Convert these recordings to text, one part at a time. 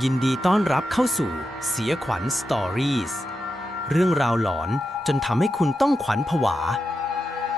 ยินดีต้อนรับเข้าสู่เสียขวัญสตอรี่สเรื่องราวหลอนจนทำให้คุณต้องขวัญผวา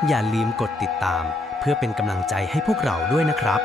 อย่าลืมกดติดตามเพื่อเป็นกำลังใจให้พวกเราด้วยนะครับ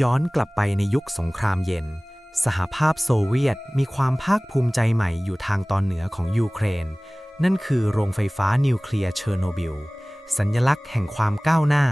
ย้อนกลับไปในยุคสงครามเย็น สหภาพโซเวียตมีความภาคภูมิใจใหม่อยู่ทางตอนเหนือของยูเครน นั่นคือโรงไฟฟ้านิวเคลียร์เชอร์โนบิล สัญลักษณ์แห่งความก้าวหน้า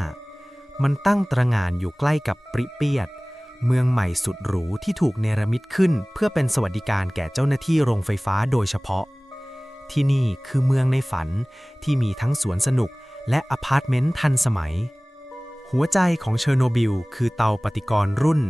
มันตั้งตระหง่านอยู่ใกล้กับปริเปียด เมืองใหม่สุดหรูที่ถูกเนรมิตขึ้น เพื่อเป็นสวัสดิการแก่เจ้าหน้าที่โรงไฟฟ้าโดยเฉพาะ ที่นี่คือเมืองในฝันที่มีทั้งสวนสนุกและอพาร์ตเมนต์ทันสมัย หัวใจของเชอร์โนบิลคือเตาปฏิกรณ์รุ่น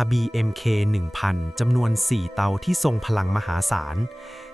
RBMK 1000 จำนวน 4 เตาที่ทรงพลังมหาศาล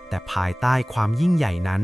แต่ภายใต้ความยิ่งใหญ่นั้น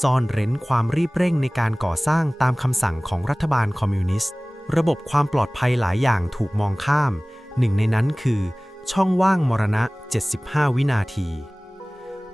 ซ่อนเร้นความรีบเร่งในการก่อสร้างตามคำสั่งของรัฐบาลคอมมิวนิสต์ ระบบความปลอดภัยหลายอย่างถูกมองข้าม หนึ่งในนั้นคือ ช่องว่างมรณะ 75 วินาที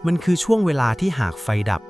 มันคือช่วงเวลาที่หากไฟดับ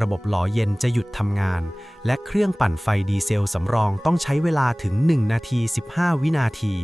ระบบหล่อเย็นจะหยุดทำงาน และเครื่องปั่นไฟดีเซลสำรองต้องใช้เวลาถึง 1 นาที 15 วินาที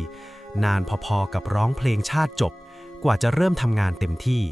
นานพอๆกับร้องเพลงชาติจบ กว่าจะเริ่มทำงานเต็มที่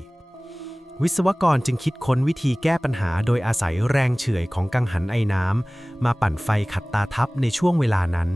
วิศวกรจึงคิดค้นวิธีแก้ปัญหาโดยอาศัยแรงเฉื่อยของกังหันไอ้น้ำมาปั่นไฟขัดตาทับในช่วงเวลานั้น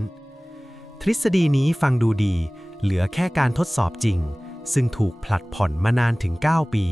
ทฤษฎีนี้ฟังดูดี เหลือแค่การทดสอบจริง ซึ่งถูกผลัดผ่อนมานานถึง 9 ปี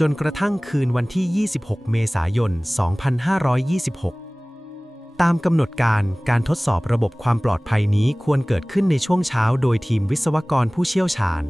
จนกระทั่งคืนวันที่ 26 เมษายน 2526 ตามกำหนดการการทดสอบระบบความปลอดภัยนี้ควรเกิดขึ้นในช่วงเช้าโดยทีมวิศวกรผู้เชี่ยวชาญ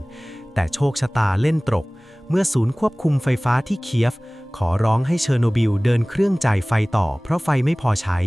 แต่โชคชะตาเล่นตรก เมื่อศูนย์ควบคุมไฟฟ้าที่เคียฟ ขอร้องให้เชอร์โนบิลเดินเครื่องจ่ายไฟต่อเพราะไฟไม่พอใช้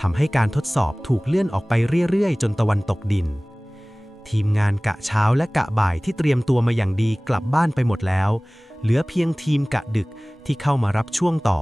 ทำให้การทดสอบถูกเลื่อนออกไปเรื่อยๆ จนตะวันตกดิน ทีมงานกะเช้าและกะบ่ายที่เตรียมตัวมาอย่างดีกลับบ้านไปหมดแล้ว เหลือเพียงทีมกะดึกที่เข้ามารับช่วงต่อ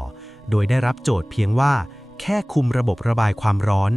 โดยได้รับโจทย์เพียงว่า แค่คุมระบบระบายความร้อน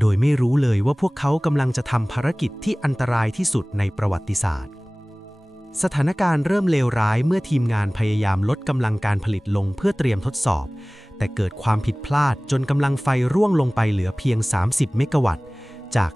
โดยไม่รู้เลยว่าพวกเขากำลังจะทำภารกิจที่อันตรายที่สุดในประวัติศาสตร์ สถานการณ์เริ่มเลวร้ายเมื่อทีมงานพยายามลดกำลังการผลิตลงเพื่อเตรียมทดสอบ แต่เกิดความผิดพลาดจนกำลังไฟร่วงลงไปเหลือเพียง 30 เมกะวัตต์จาก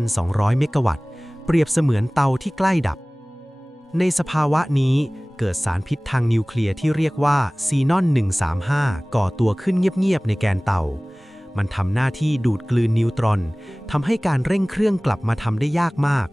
3,200 เมกะวัตต์ เปรียบเสมือนเตาที่ใกล้ดับ ในสภาวะนี้เกิดสารพิษทางนิวเคลียร์ที่เรียกว่าซีนอน 135 ก่อตัวขึ้นเงียบๆในแกนเตา มันทำหน้าที่ดูดกลืนนิวตรอนทำให้การเร่งเครื่องกลับมาทำได้ยากมาก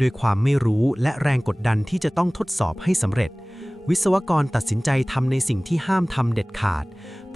ด้วยความไม่รู้และแรงกดดันที่จะต้องทดสอบให้สำเร็จ วิศวกรตัดสินใจทำในสิ่งที่ห้ามทำเด็ดขาด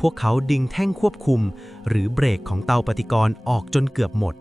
พวกเขาดึงแท่งควบคุม หรือเบรกของเตาปฏิกรณ์ออกจนเกือบหมด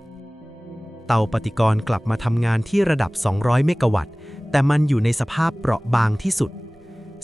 เตาปฏิกรณ์กลับมาทำงานที่ระดับ 200 เมกะวัตต์ แต่มันอยู่ในสภาพเปราะบางที่สุด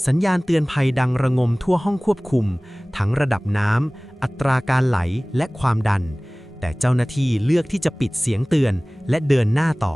สัญญาณเตือนภัยดังระงมทั่วห้องควบคุม ทั้งระดับน้ำ อัตราการไหล และความดัน แต่เจ้าหน้าที่เลือกที่จะปิดเสียงเตือนและเดินหน้าต่อ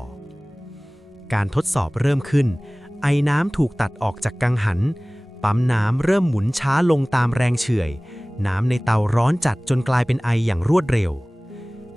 การทดสอบเริ่มขึ้น ไอ้น้ำถูกตัดออกจากกังหัน ปั๊มน้ำเริ่มหมุนช้าลงตามแรงเฉื่อย น้ำในเตาร้อนจัดจนกลายเป็นไออย่างรวดเร็ว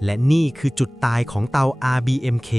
และนี่คือจุดตายของเตา RBMK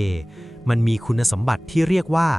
มันมีคุณสมบัติที่เรียกว่า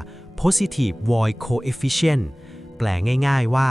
positive void coefficient แปลง่าย ๆว่า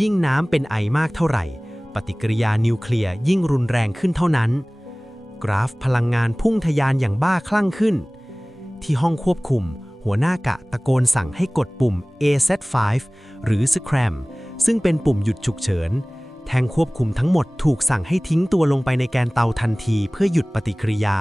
ยิ่งน้ำเป็นไอมากเท่าไหร่ ปฏิกิริยานิวเคลียร์ยิ่งรุนแรงขึ้นเท่านั้น กราฟพลังงานพุ่งทะยานอย่างบ้าคลั่งขึ้น ที่ห้องควบคุม หัวหน้ากะตะโกนสั่งให้กดปุ่ม AZ5 หรือ Scram ซึ่งเป็นปุ่มหยุดฉุกเฉิน แท่งควบคุมทั้งหมดถูกสั่งให้ทิ้งตัวลงไปในแกนเตาทันทีเพื่อหยุดปฏิกิริยา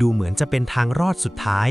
ดูเหมือนจะเป็นทางรอดสุดท้าย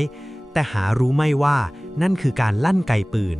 แต่หารู้ไม่ว่านั่นคือการลั่นไกปืน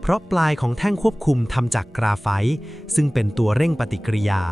เพราะปลายของแท่งควบคุมทำจากกราไฟต์ซึ่งเป็นตัวเร่งปฏิกิริยา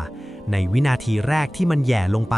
ในวินาทีแรกที่มันแหย่ลงไป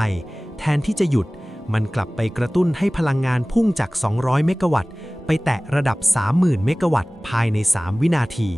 แทนที่จะหยุดมันกลับไปกระตุ้นให้พลังงานพุ่งจาก 200 เมกะวัตต์ไปแตะระดับ 30,000 เมกะวัตต์ภายใน 3 วินาที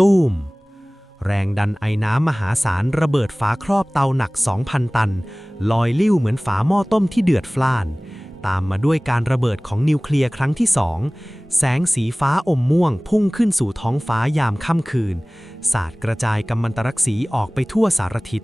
ตูม แรงดันไอน้ำมหาศาลระเบิดฝาครอบเตาหนัก 2,000 ตัน ลอยลิ้วเหมือนฝาหม้อต้มที่เดือดฟล่าน ตามมาด้วยการระเบิดของนิวเคลียร์ครั้งที่สองแสงสีฟ้าอมม่วงพุ่งขึ้นสู่ท้องฟ้ายามค่ำคืน สาดกระจายกัมมันตรักสีออกไปทั่วสารทิศ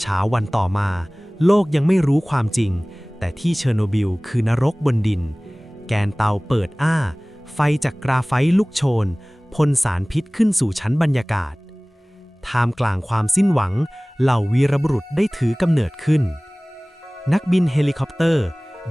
เช้าวันต่อมา โลกยังไม่รู้ความจริง แต่ที่เชอร์โนบิลคือนรกบนดิน แกนเตาเปิดอ้า ไฟจากกราไฟต์ลุกโชน พ่นสารพิษขึ้นสู่ชั้นบรรยากาศ ท่ามกลางความสิ้นหวัง เหล่าวีรบุรุษได้ถือกำเนิดขึ้น นักบินเฮลิคอปเตอร์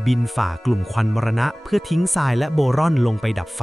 บินฝ่ากลุ่มควันมรณะเพื่อทิ้งทรายและโบรอนลงไปดับไฟ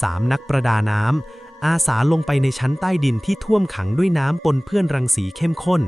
สามนักประดาน้ำอาสาลงไปในชั้นใต้ดินที่ท่วมขังด้วยน้ำปนเปื้อนรังสีเข้มข้น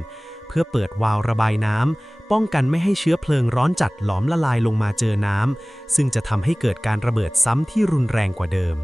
เพื่อเปิดวาล์วระบายน้ำป้องกันไม่ให้เชื้อเพลิงร้อนจัดหลอมละลายลงมาเจอน้ำซึ่งจะทำให้เกิดการระเบิดซ้ำที่รุนแรงกว่าเดิม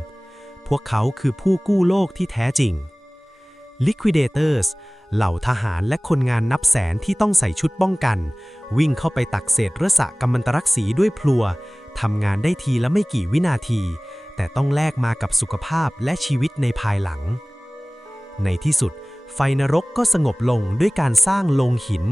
พวกเขาคือผู้กู้โลกที่แท้จริง Liquidators เหล่าทหารและคนงานนับแสนที่ต้องใส่ชุดป้องกัน วิ่งเข้าไปตักเศษระสะกัมมันตรักสีด้วยพลัวทำงานได้ทีละไม่กี่วินาที แต่ต้องแลกมากับสุขภาพและชีวิตในภายหลัง ในที่สุด ไฟนรกก็สงบลงด้วยการสร้างโลงหิน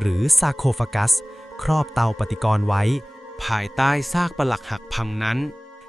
หรือซาโคฟากัส ครอบเตาปฏิกรณ์ไว้ ภายใต้ซากปลักหักพังนั้น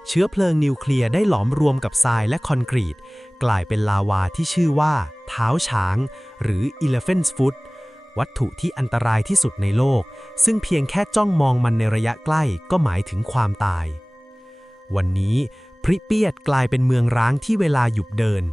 เชื้อเพลิงนิวเคลียร์ได้หลอมรวมกับทรายและคอนกรีต กลายเป็นลาวาที่ชื่อว่า เท้าช้าง หรือ Elephant's Foot วัตถุที่อันตรายที่สุดในโลก ซึ่งเพียงแค่จ้องมองมันในระยะใกล้ก็หมายถึงความตาย วันนี้พริเปียดกลายเป็นเมืองร้างที่เวลาหยุดเดิน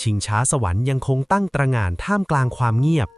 ชิงช้าสวรรค์ยังคงตั้งตระหง่านท่ามกลางความเงียบ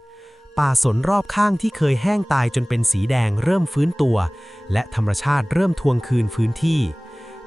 ป่าสนรอบข้างที่เคยแห้งตายจนเป็นสีแดงเริ่มฟื้นตัว และธรรมชาติเริ่มทวงคืนพื้นที่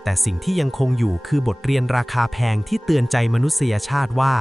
แต่สิ่งที่ยังคงอยู่คือบทเรียนราคาแพงที่เตือนใจมนุษยชาติว่า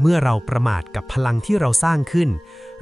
เมื่อเราประมาทกับพลังที่เราสร้างขึ้น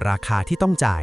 ราคาที่ต้องจ่าย